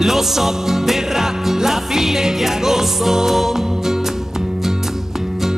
lo so, verrà la fine di agosto.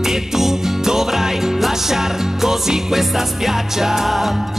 E tu dovrai lasciar così questa spiaggia.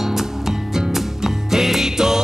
E ritornerai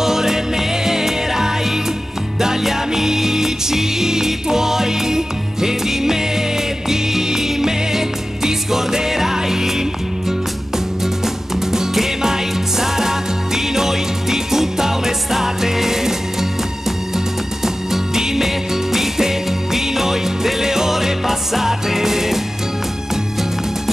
passate.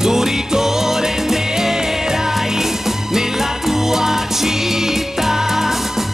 Tu ritornerai nella tua città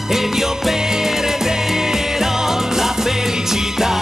ed io perderò la felicità.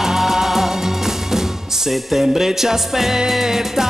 Settembre ci aspetta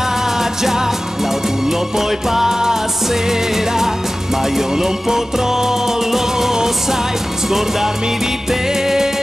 già, l'autunno poi passerà, ma io non potrò, lo sai, scordarmi di te.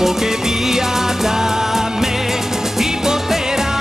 Tempo che via da me ti porterà.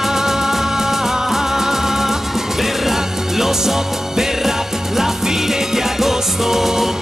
Verrà, lo so, verrà la fine di agosto.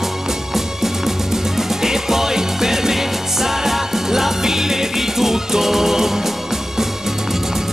E poi per me sarà la fine di tutto.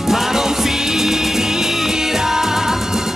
Ma non finirà,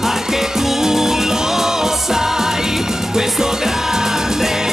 anche tu lo sai, questo grande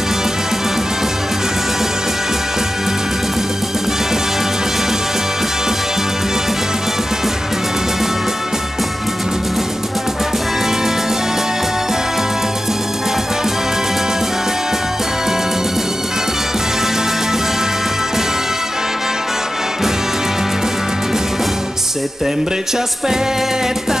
settembre ci aspetta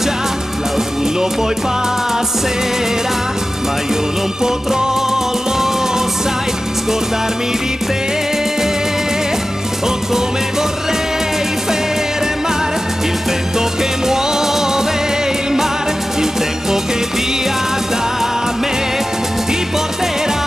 già, l'autunno poi passerà, ma io non potrò, lo sai, scordarmi di te. Oh come vorrei fermare il vento che muove il mare, il tempo che via da me ti porterà.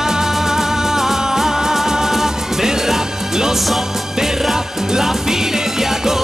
Verrà, lo so, verrà la fine.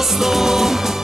мостом